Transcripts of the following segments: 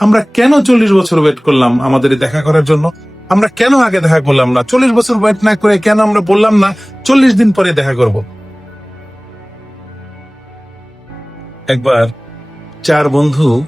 আমরা কেন চল্লিশ বছর ওয়েট করলাম আমাদের দেখা করার জন্য? আমরা কেন আগে দেখা করলাম না? চল্লিশ বছর ওয়েট না করে কেন আমরা বললাম না, চল্লিশ দিন পরে দেখা করব? একবার চার বন্ধু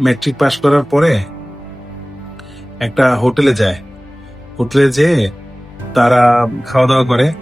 ম্যাট্রিক পাশ করার পরে একটা হোটেলে যায়। হোটেলে যেয়ে তারা খাওয়া দাওয়া করে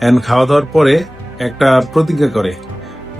এন্ড খাওয়া দাওয়ার পরে একটা প্রতিজ্ঞা করে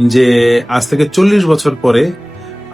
যে আজ থেকে চল্লিশ বছর পরে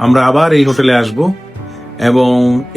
আমরা আবার এই হোটেলে আসব এবং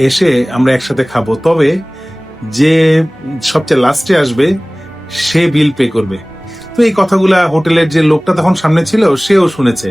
এসে আমরা একসাথে খাব। তবে যে সবচেয়ে লাস্টে আসবে, সে বিল পে করবে। তো এই কথাগুলা হোটেলের যে লোকটা তখন সামনে ছিল, সেও শুনেছে।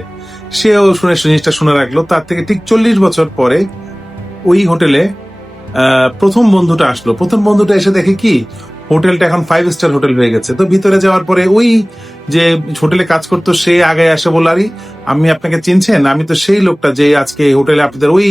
সেও শুনে জিনিসটা শুনে রাখল। তার থেকে ঠিক চল্লিশ বছর পরে ওই হোটেলে প্রথম বন্ধুটা আসলো। প্রথম বন্ধুটা এসে দেখে কি, হোটেলটা এখন ফাইভ স্টার হোটেল হয়ে গেছে। তো ভিতরে যাওয়ার পরে ওই যে হোটেলে কাজ করতো, সে আগে এসে বলল আরে, আমি আপনাকে চিনছেন? আমি তো সেই লোকটা যে আজকে হোটেলে আপনাদের ওই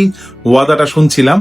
ওয়াদাটা শুনছিলাম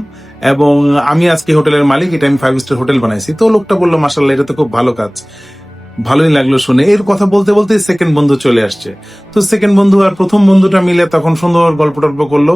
এবং আমি আজকে হোটেলের মালিক, এটা আমি ফাইভ স্টার হোটেল বানাইছি। তো লোকটা বলল মাসাল্লাহ এটা তো খুব ভালো কাজ। ভালোই লাগল শুনে। এর কথা বলতে বলতে সেকেন্ড বন্ধু চলে আসছে। তো সেকেন্ড বন্ধু আর প্রথম বন্ধুটা মিলে তখন সুন্দর গল্প টল্প করল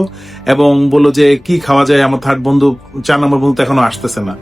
এবং বলল যে, কি খাওয়া যায়? আমার থার্ড বন্ধু, চার নম্বর বন্ধু এখনও আসতেছে না।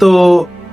তো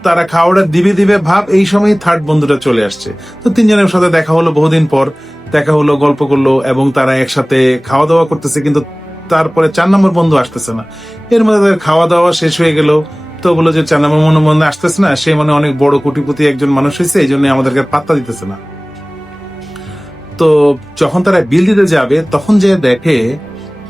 তারা খাওয়াটা দিবে দিবে ভাব এই সময় থার্ড বন্ধুটা চলে আসছে। তো তিনজনের সাথে দেখা হলো বহুদিন পর, দেখা হলো, গল্প করল এবং তারা একসাথে খাওয়া দাওয়া করতেছে কিন্তু তারপরে চার নম্বর বন্ধু আসতেছে না। এর মধ্যে তাদের খাওয়া দাওয়া শেষ হয়ে গেল। তো বলল যে চার নম্বর মনে মনে আসতেছে না, সে মানে অনেক বড় কোটিপতি একজন মানুষ হয়েছে, এই জন্য আমাদেরকে পাত্তা দিতেছে না। তো যখন তারা বিল দিতে যাবে, তখন যে দেখে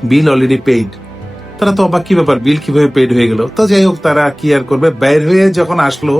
বিল অলরেডি পেইড তারা তো অবাক কি ব্যাপার, বিল কীভাবে পেড হয়ে গেল? তো যাই হোক, তারা কি আর করবে? বাইর হয়ে যখন আসলো,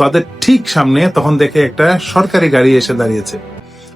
তাদের ঠিক সামনে তখন দেখে একটা সরকারি গাড়ি এসে দাঁড়িয়েছে।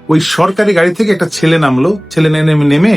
ওই সরকারি গাড়ি থেকে একটা ছেলে নামলো। ছেলে নেমে নেমে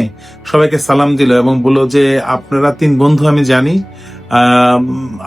সবাইকে সালাম দিল এবং বলল যে, আপনারা তিন বন্ধু আমি জানি।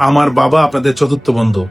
আমার বাবা আপনাদের চতুর্থ বন্ধু।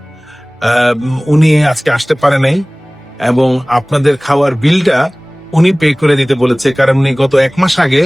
উনি আজকে আসতে পারে নাই এবং আপনাদের খাওয়ার বিলটা উনি পে করে দিতে বলেছে। কারণ উনি গত এক মাস আগে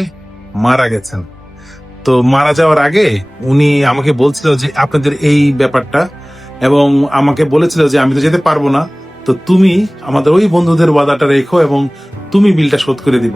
মারা গেছেন। তো মারা যাওয়ার আগে উনি আমাকে বলছিল যে, আপনাদের এই ব্যাপারটা এবং আমাকে বলেছিল যে, আমি তো যেতে পারব না। তো তুমি আমাদের ওই বন্ধুদের ওয়াদাটা রেখো এবং তুমি বিলটা শোধ করে দিব।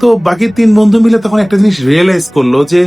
তো বাকি তিন বন্ধু মিলে তখন একটা জিনিস রিয়েলাইজ করল যে,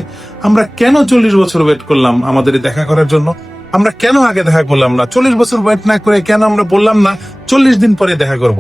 আমরা কেন চল্লিশ বছর ওয়েট করলাম আমাদের দেখা করার জন্য? আমরা কেন আগে দেখা করলাম না? চল্লিশ বছর ওয়েট না করে কেন আমরা বললাম না, চল্লিশ দিন পরে দেখা করব?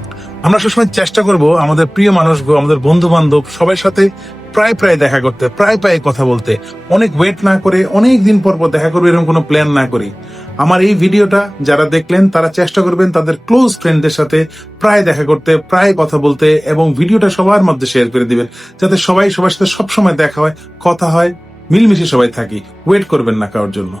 আমরা সবসময় চেষ্টা করব আমাদের প্রিয় মানুষগুলো, আমাদের বন্ধু বান্ধব সবার সাথে প্রায় প্রায় দেখা করতে, প্রায় প্রায় কথা বলতে। অনেক ওয়েট না করে, অনেক দিন পর পর দেখা করবে, এরকম কোনো প্ল্যান না করি। আমার এই ভিডিওটা যারা দেখলেন, তারা চেষ্টা করবেন তাদের ক্লোজ ফ্রেন্ডদের সাথে প্রায় দেখা করতে, প্রায় কথা বলতে এবং ভিডিওটা সবার মধ্যে শেয়ার করে দিবেন। যাতে সবাই সবার সাথে সবসময় দেখা হয়, কথা হয়, মিলমিশে সবাই থাকি। ওয়েট করবেন না কারোর জন্য।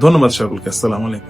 ধন্যবাদ সকলকে। আসসালামু আলাইকুম।